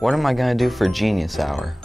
What am I gonna do for Genius Hour?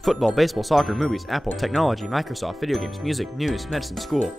Football, baseball, soccer, movies, Apple, technology, Microsoft, video games, music, news, medicine, school.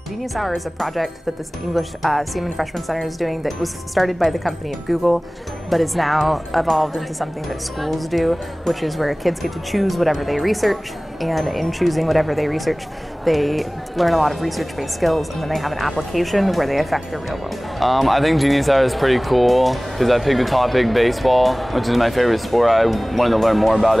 Genius Hour is a project that the English uh, Seaman Freshman Center is doing that was started by the company of Google, but is now evolved into something that schools do, which is where kids get to choose whatever they research, and in choosing whatever they research, they learn a lot of research-based skills, and then they have an application where they affect the real world. Um, I think Genius Hour is pretty cool because I picked the topic baseball, which is my favorite sport. I wanted to learn more about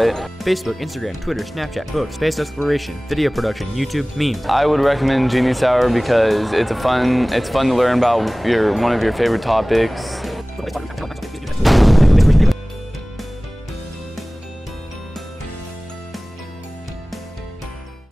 it. Facebook, Instagram, Twitter, Snapchat, books, space exploration, video production, YouTube, memes. I would recommend Genius Hour because it's a fun it's fun to learn about your one of your favorite topics.